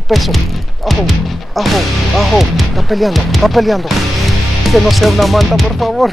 peso. Ajo, ajo, ajo. Está peleando, está peleando. Que no sea una manta, por favor.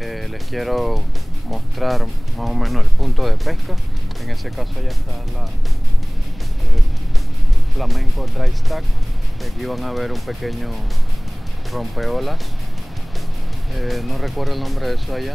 Eh, les quiero mostrar más o menos el punto de pesca. En ese caso ya está la el flamenco dry stack. Aquí van a ver un pequeño rompeolas. Eh, no recuerdo el nombre de eso allá,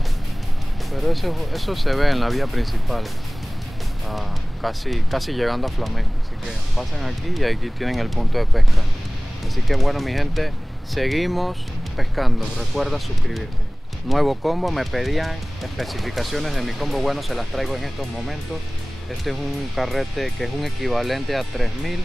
pero eso, eso se ve en la vía principal, ah, casi, casi llegando a Flamenco. Así que pasan aquí y aquí tienen el punto de pesca. Así que bueno, mi gente, seguimos pescando. Recuerda suscribirte. Nuevo combo, me pedían especificaciones de mi combo. Bueno, se las traigo en estos momentos. Este es un carrete que es un equivalente a 3000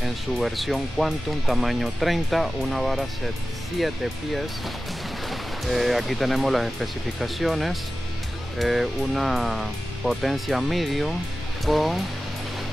en su versión Quantum, tamaño 30, una vara 7 pies. Eh, aquí tenemos las especificaciones. Eh, una potencia medium con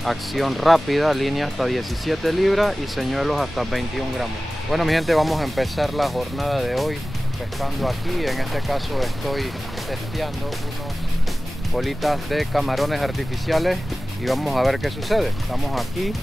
acción rápida, línea hasta 17 libras y señuelos hasta 21 gramos. Bueno mi gente, vamos a empezar la jornada de hoy pescando aquí. En este caso estoy testeando unos bolitas de camarones artificiales y vamos a ver qué sucede. Estamos aquí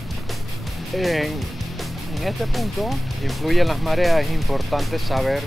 en, este punto, influyen las mareas, es importante saber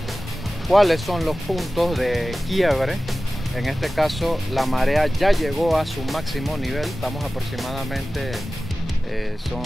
cuáles son los puntos de quiebre. En este caso la marea ya llegó a su máximo nivel, estamos aproximadamente, eh, son,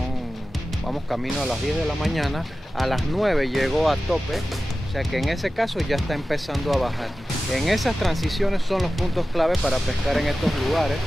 vamos camino a las 10 de la mañana, a las 9 llegó a tope, o sea que en ese caso ya está empezando a bajar. En esas transiciones son los puntos clave para pescar en estos lugares,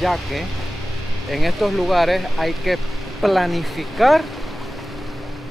ya que en estos lugares hay que planificar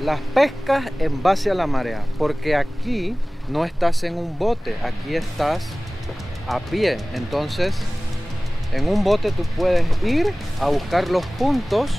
las pescas en base a la marea, porque aquí no estás en un bote, aquí estás a pie. Entonces, en un bote tú puedes ir a buscar los puntos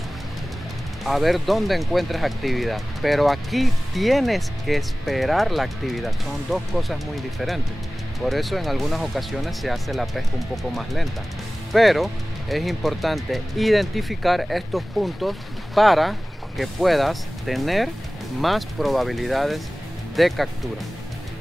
a ver dónde encuentras actividad. Pero aquí tienes que esperar la actividad. Son dos cosas muy diferentes. Por eso en algunas ocasiones se hace la pesca un poco más lenta. Pero es importante identificar estos puntos para que puedas tener más probabilidades de captura.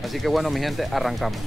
Así que bueno, mi gente, arrancamos.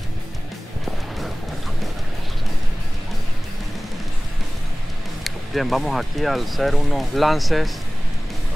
Bien, vamos aquí al hacer unos lances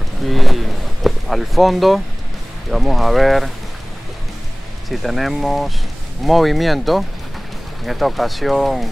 aquí al fondo y vamos a ver si tenemos movimiento. En esta ocasión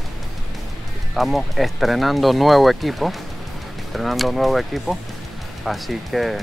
estamos estrenando nuevo equipo, estrenando nuevo equipo, así que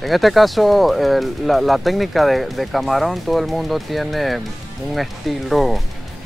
en este caso, la, técnica de, de, camarón, todo el mundo tiene un estilo,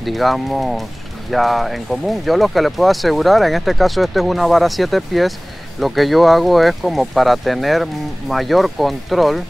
digamos, ya en común. Yo lo que le puedo asegurar, en este caso, esto es una vara 7 pies, lo que yo hago es como para tener mayor control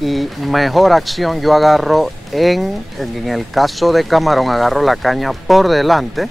y mejor acción, yo agarro en, en el caso de camarón, agarro la caña por delante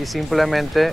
y simplemente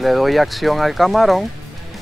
le doy acción al camarón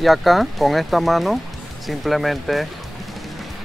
y acá con esta mano simplemente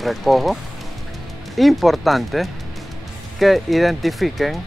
recojo. Importante que identifiquen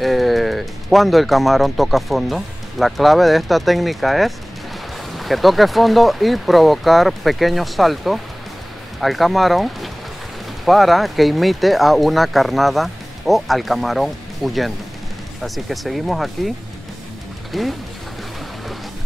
eh, cuando el camarón toca fondo. La clave de esta técnica es que toque fondo y provocar pequeños saltos al camarón para que imite a una carnada o al camarón huyendo. Así que seguimos aquí y...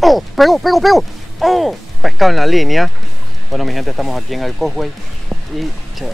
¡Oh! ¡Pego, pego, pego! ¡Oh! Pescado en la línea. Bueno, mi gente, estamos aquí en el Causeway y che,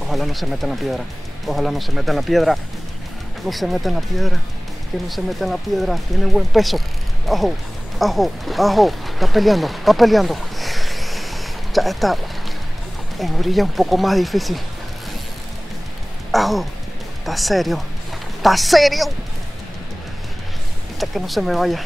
ojalá no se meta en la piedra. Ojalá no se meta en la piedra. No se meta en la piedra. Que no se meta en la piedra. Tiene buen peso. Ajo, ajo, ajo. Está peleando, está peleando. Ya está en orilla un poco más difícil. Ajo, está serio. Está serio. Que no se me vaya.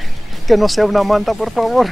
Que no sea una manta, por favor.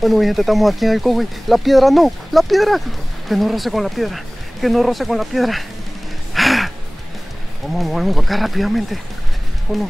Bueno, mi gente, estamos aquí en el Causeway. La piedra, no, la piedra. Que no roce con la piedra. Que no roce con la piedra. Vamos a movernos acá rápidamente. Uno.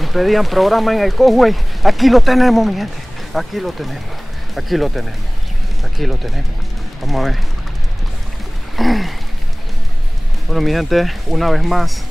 Me pedían programa en el Causeway. Aquí lo tenemos, mi gente. Aquí lo tenemos. Aquí lo tenemos. Aquí lo tenemos. Vamos a ver. Bueno, mi gente, una vez más,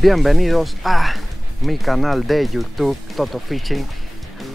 bienvenidos a mi canal de YouTube Toto Fishing.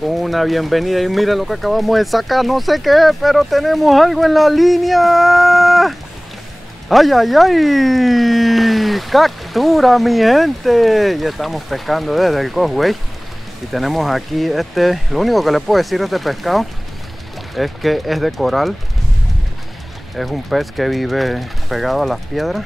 una bienvenida y miren lo que acabamos de sacar, no sé qué, pero tenemos algo en la línea. ¡Ay, ay, ay! ¡Captura, mi gente! Y estamos pescando desde el Cosway. Y tenemos aquí este, lo único que le puedo decir a este pescado es que es de coral. Es un pez que vive pegado a las piedras.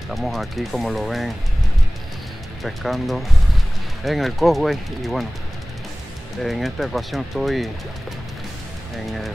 Estamos aquí, como lo ven, pescando en el Cosway. Y bueno, en esta ocasión estoy en el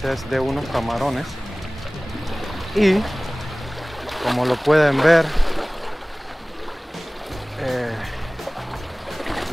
test de unos camarones. Y como lo pueden ver, eh,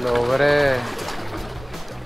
logré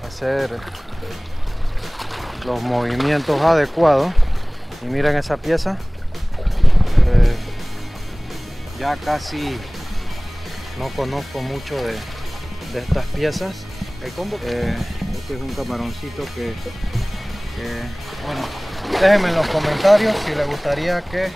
hacer los movimientos adecuados y miren esa pieza eh, ya casi no conozco mucho de, estas piezas. Eh, este es un camaroncito que, bueno déjenme en los comentarios si les gustaría que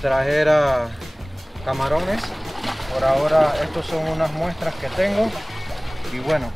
trajera camarones. Por ahora estos son unas muestras que tengo. Y bueno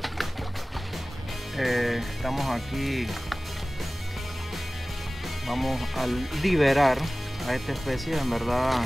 eh, estamos aquí. Vamos a liberar a esta especie en verdad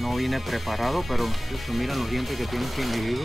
no vine preparado pero miren los dientes que tiene este individuo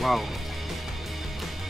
wow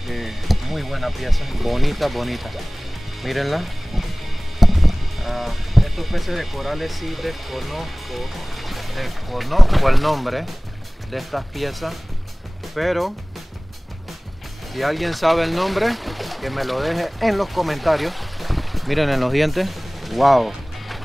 eh, muy buena pieza bonita bonita mírenla ah, estos peces de corales sí desconozco desconozco el nombre de estas piezas pero si alguien sabe el nombre que me lo deje en los comentarios Miren en los dientes. Wow,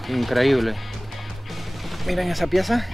increíble. Miren esa pieza.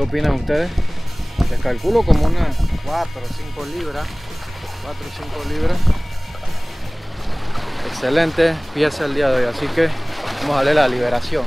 ¿Qué opinan ustedes? Les calculo como unas 4 o 5 libras. 4 o 5 libras. Excelente pieza el día de hoy. Así que vamos a darle la liberación.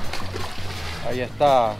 Ahí está.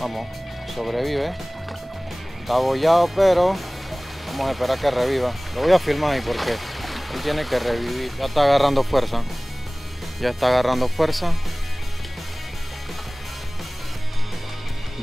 Vamos, sobrevive. Está abollado, pero vamos a esperar que reviva. Lo voy a filmar ahí porque tiene que revivir. Ya está agarrando fuerza. Ya está agarrando fuerza.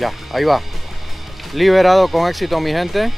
Ya, ahí va. Liberado con éxito mi gente.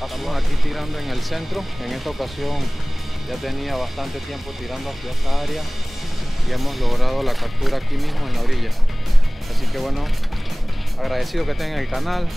Estamos aquí tirando en el centro. En esta ocasión ya tenía bastante tiempo tirando hacia esa área. Y hemos logrado la captura aquí mismo en la orilla. Así que bueno, agradecido que estén en el canal.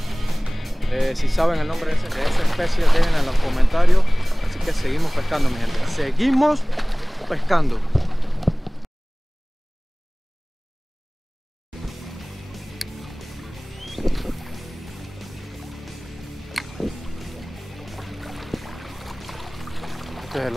Eh, si saben el nombre de, esa especie, déjenla en los comentarios que seguimos pescando, mi gente. Seguimos pescando.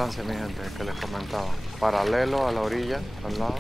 Este es el lance, mi gente, que les comentaba. Paralelo a la orilla, al lado.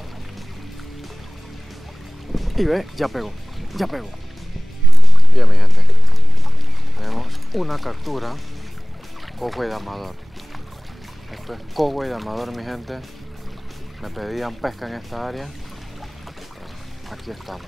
Y ve, ya pegó, ya pegó. Bien, mi gente. Tenemos una captura ojo de amador. Esto es Cowboy de Amador, mi gente. Me pedían pesca en esta área. Aquí estamos.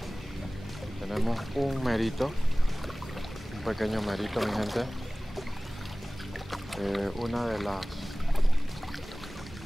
Tenemos un merito, un pequeño merito, mi gente. Eh, una de las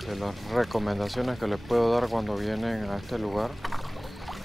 de las recomendaciones que les puedo dar cuando vienen a este lugar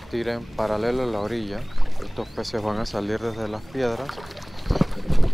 tiren paralelo a la orilla estos peces van a salir desde las piedras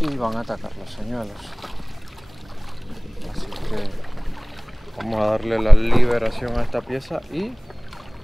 y van a atacar los señuelos así que Vamos a darle la liberación a esta pieza y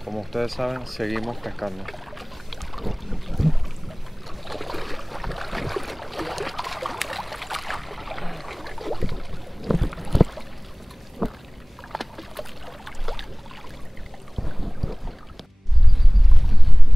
como ustedes saben seguimos pescando.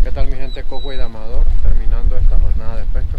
¿Qué tal mi gente cojo y de amador? Terminando esta jornada de pesca.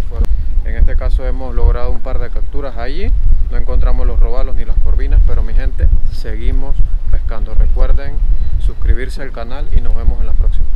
En este caso hemos logrado un par de capturas allí. No encontramos los robalos ni las corvinas, pero mi gente, seguimos pescando. Recuerden suscribirse al canal y nos vemos en la próxima.